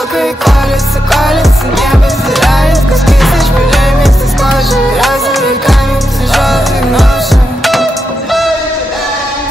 иголкой Колется, колется, небо сдирает Куски со шпилей вместе с кожей Розовый камень, тяжелые ноши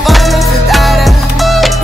Полный гитара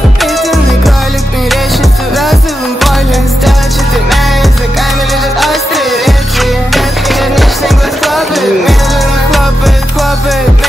Упитанный кролик мерещится в розовом поле. Сделать четырьмя языками лежат острые ветки Черничный глаз хлопает, медленно хлопает, хлопает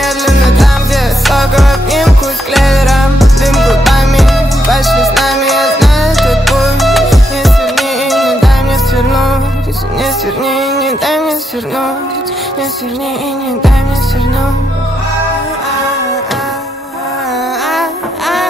сверни не дай мне свернуть Не сверни и не дай мне свернуть.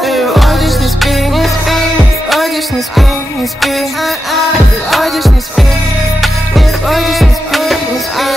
Ты уходишь, не спи, не спи Уходишь, не спи, не спи. Ты уходишь, не спи Не сходишь, не спи, не спи.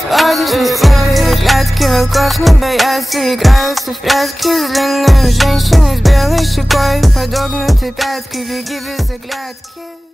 Сводишь, не спи. Клятки волков не боятся Играются в прятки. С длинной женщиной С белой щекой Подогнутой пяткой Беги без оглядки